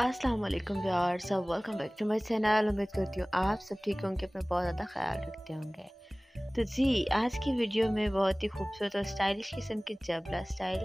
अस्सलाम वालेकुम viewers welcome back to my channel उम्मीद करती हूँ आप सब ठीक होंगे, अपना बहुत ज़्यादा ख्याल रखते होंगे। तो जी, आज की वीडियो में बहुत ही खूबसूरत और स्टाइलिश किस्म के जबला स्टाइल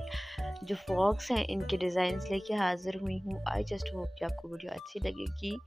जो फॉक्स हैं, इनके डिज़ाइन लेके हाज़िर हुई हूँ। आई जस्ट होप कि आपको वीडियो अच्छी लगेगी।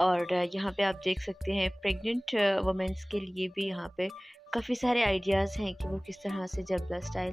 और यहाँ पे आप देख सकते हैं प्रेग्नेंट वमेंस के लिए भी यहाँ पे काफ़ी सारे आइडियाज़ हैं कि वो किस तरह से जबला स्टाइल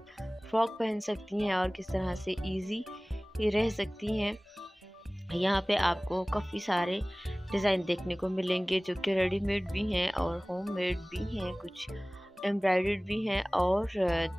फ्रॉक पहन सकती हैं और किस तरह से ईजी रह सकती हैं। यहाँ पे आपको काफ़ी सारे डिज़ाइन देखने को मिलेंगे जो कि रेडीमेड भी हैं और होम मेड भी हैं, कुछ एम्ब्रॉयड भी हैं और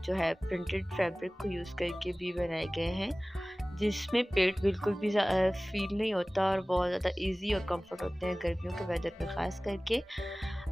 जो है प्रिंटेड फैब्रिक को यूज़ करके भी बनाए गए हैं। जिसमें पेट बिल्कुल भी फील नहीं होता और बहुत ज़्यादा इजी और कंफर्ट होते हैं गर्मियों के वेदर में ख़ास करके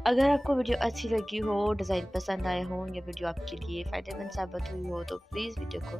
अगर आपको वीडियो अच्छी लगी हो डिज़ाइन पसंद आए हों या वीडियो आपके लिए फ़ायदेमंद साबित हुई हो तो प्लीज़ वीडियो को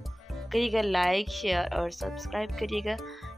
करिएगा लाइक शेयर और सब्सक्राइब करिएगा।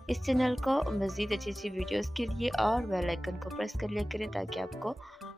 इस चैनल को मज़ीद अच्छी अच्छी वीडियोस के लिए और बेल आइकन को प्रेस कर लिया करें ताकि आपको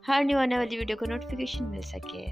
हर न्यू आने वाली वीडियो को नोटिफिकेशन मिल सके।